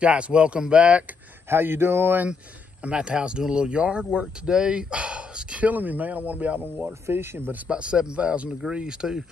Guys, welcome back. How you doing? I'm at the house doing a little yard work today. Oh, it's killing me, man. I want to be out on water fishing, but it's about 7,000 degrees too.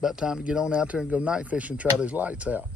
About time to get on out there and go night fishing try these lights out.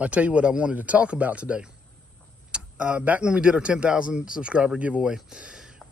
I'll tell you what I wanted to talk about today. Uh, back when we did our 10,000 subscriber giveaway,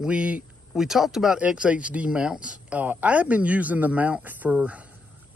we we talked about XHD mounts. Uh, I have been using the mount for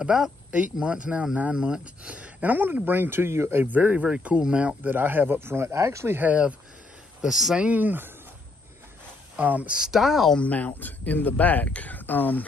about eight months now, nine months. And I wanted to bring to you a very, very cool mount that I have up front. I actually have the same um, style mount in the back. Um,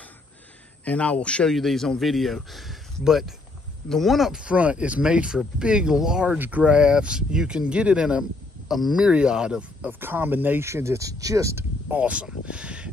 and I will show you these on video. But the one up front is made for big, large graphs. You can get it in a, a myriad of, of combinations. It's just awesome.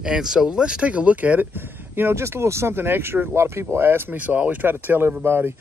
And so let's take a look at it. You know, just a little something extra. A lot of people ask me, so I always try to tell everybody,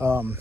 um,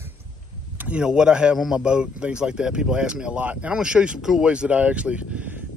you know, what I have on my boat and things like that. People ask me a lot. And I'm going to show you some cool ways that I actually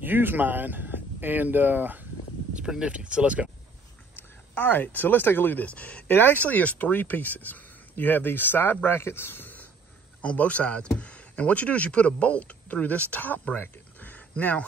use mine. And uh, it's pretty nifty. So let's go. All right, so let's take a look at this. It actually is three pieces. You have these side brackets on both sides. And what you do is you put a bolt through this top bracket. Now,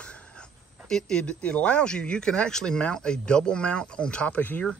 it, it, it allows you, you can actually mount a double mount on top of here.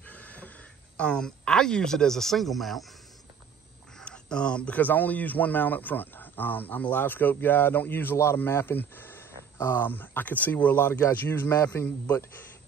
Um, I use it as a single mount um, because I only use one mount up front. Um, I'm a LiveScope guy. I don't use a lot of mapping. Um, I could see where a lot of guys use mapping, but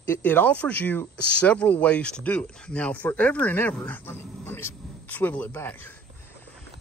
it, it, offers you several ways to do it. Now, forever and ever, let me, let me swivel it back.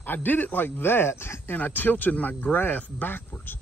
I did it like that, and I tilted my graph backwards.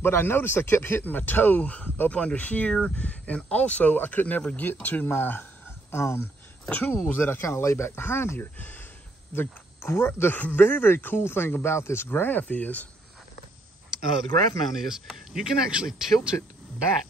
But I noticed I kept hitting my toe up under here, and also I could never get to my um, tools that I kind of lay back behind here. The the very, very cool thing about this graph is, uh, the graph mount is, you can actually tilt it back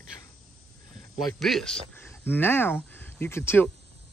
like this. Now, you can tilt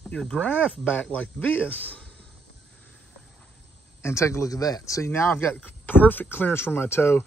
your graph back like this and take a look at that. See, now I've got perfect clearance for my toe.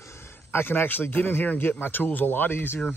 I can actually get in here and get my tools a lot easier.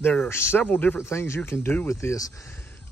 There are several different things you can do with this.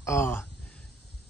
Uh,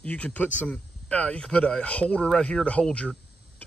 you can put some uh, you can put a holder right here to hold your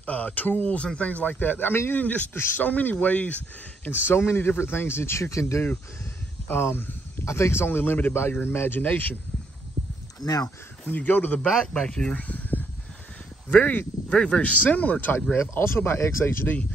uh, tools and things like that. I mean, you can just, there's so many ways and so many different things that you can do. Um, I think it's only limited by your imagination. Now, when you go to the back back here, very, very, very similar type graph, also by XHD,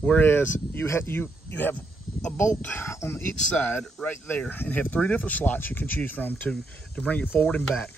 whereas you have you you have a bolt on each side right there and have three different slots you can choose from to to bring it forward and back.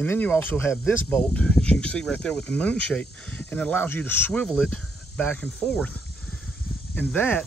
And then you also have this bolt, as you can see right there with the moon shape, and it allows you to swivel it back and forth. And that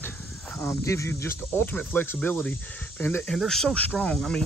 um, gives you just the ultimate flexibility. And, and they're so strong. I mean,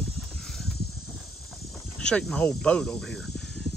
shake my whole boat over here.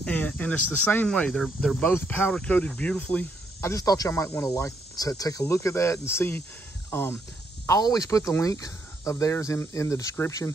And, and it's the same way. They're, they're both powder coated beautifully. I just thought y'all might want to like take a look at that and see. Um, I always put the link of theirs in, in the description,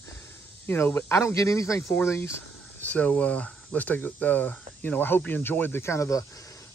you know, but I don't get anything for these. So uh, let's take, uh, you know, I hope you enjoyed the kind of the,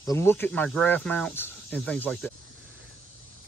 the look at my graph mounts and things like that.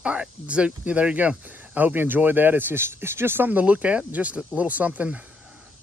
All right, so yeah, there you go. I hope you enjoyed that. It's just, it's just something to look at, just a little something.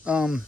Um,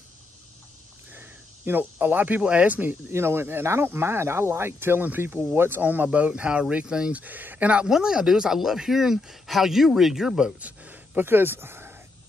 you know, a lot of people ask me, you know, and, and, I don't mind. I like telling people what's on my boat and how I rig things. And I, one thing I do is I love hearing how you rig your boats because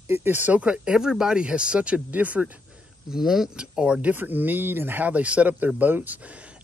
it, it's so great. Everybody has such a different want or different need and how they set up their boats.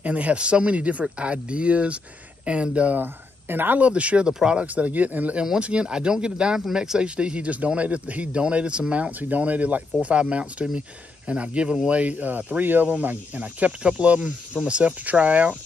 And they have so many different ideas. And, uh, and I love to share the products that I get. And, and once again, I don't get a dime from XHD. He just donated, he donated some mounts. He donated like four or five mounts to me. And I've given away uh, three of them. I, and I kept a couple of them for myself to try out.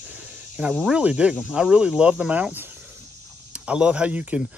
And I really dig them. I really love the mounts. I love how you can,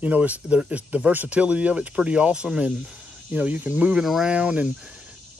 you know, it's, it's the versatility of it's pretty awesome. And, you know, you can move it around and,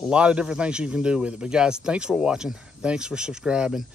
a lot of different things you can do with it. But guys, thanks for watching. Thanks for subscribing.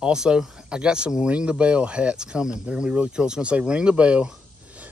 Also, I got some ring the bell hats coming. They're gonna be really cool. It's gonna say ring the bell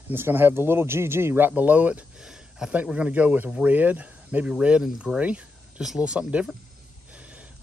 and it's gonna have the little GG right below it. I think we're gonna go with red, maybe red and gray, just a little something different.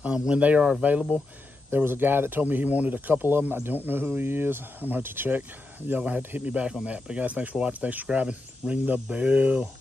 Um, when they are available, there was a guy that told me he wanted a couple of them. I don't know who he is. I'm gonna have to check. Y'all gonna have to hit me back on that. But guys, thanks for watching. Thanks for subscribing. Ring the bell.